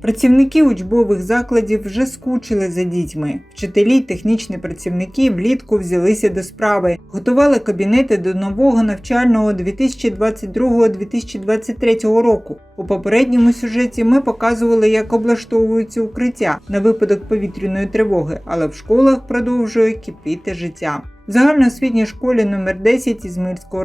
Працівники учбових закладів вже скучили за дітьми. Вчителі й технічні працівники влітку взялися до справи, готували кабінети до нового навчального 2022-2023 року. У попередньому сюжеті ми показували, як облаштовуються укриття на випадок повітряної тривоги, але в школах продовжує кипіти життя. В загальноосвітній школі номер 10 із Мирського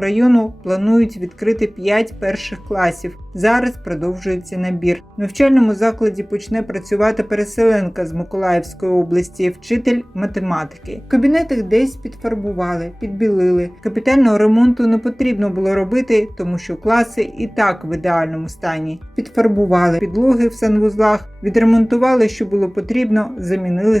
району планують відкрити 5 перших класів. Зараз продовжується набір. В навчальному закладі почне працювати переселенка з Миколаївської області, вчитель математики. В кабінетах десь підфарбували, підбілили. Капітального ремонту не потрібно було робити, тому що класи і так в ідеальному стані. Підфарбували підлоги в санвузлах, відремонтували, що було потрібно, замінили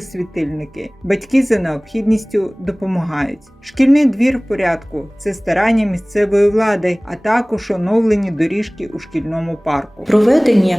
світильники. Батьки за необхідністю допомагають. Шкільний двір в порядку це старання місцевої влади, а також оновлені доріжки у шкільному парку. Проведені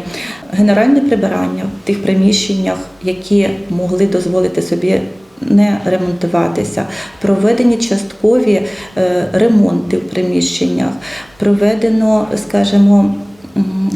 генеральне прибирання в тих приміщеннях, які могли дозволити собі не ремонтуватися, проведені часткові е, ремонти в приміщеннях, проведено, скажімо,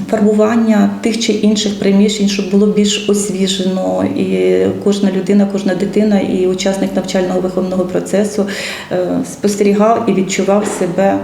фарбування тих чи інших приміщень, щоб було більш освіжено, і кожна людина, кожна дитина і учасник навчального виховного процесу е, спостерігав і відчував себе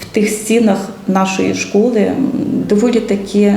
в тих стінах нашої школи доволі таки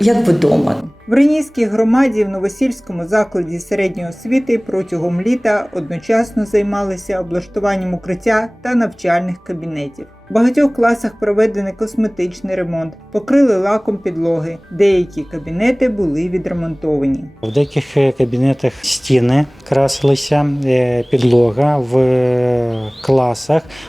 як вдома. В Ренійській громаді в Новосільському закладі середньої освіти протягом літа одночасно займалися облаштуванням укриття та навчальних кабінетів. В багатьох класах проведений косметичний ремонт, покрили лаком підлоги. Деякі кабінети були відремонтовані. В деяких е, кабінетах стіни красилися, е, підлога в е, класах.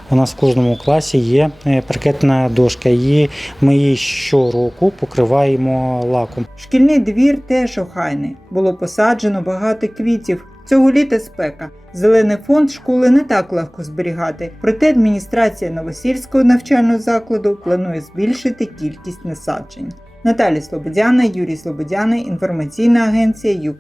У нас в кожному класі є паркетна дошка, і ми її щороку покриваємо лаком. Шкільний двір теж охайний. Було посаджено багато квітів. Цього літа спека. Зелений фонд школи не так легко зберігати, проте адміністрація Новосільського навчального закладу планує збільшити кількість насаджень. Наталі Слободяна, Юрій Слободяний, інформаційна агенція Юг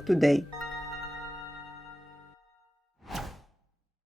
Тудей.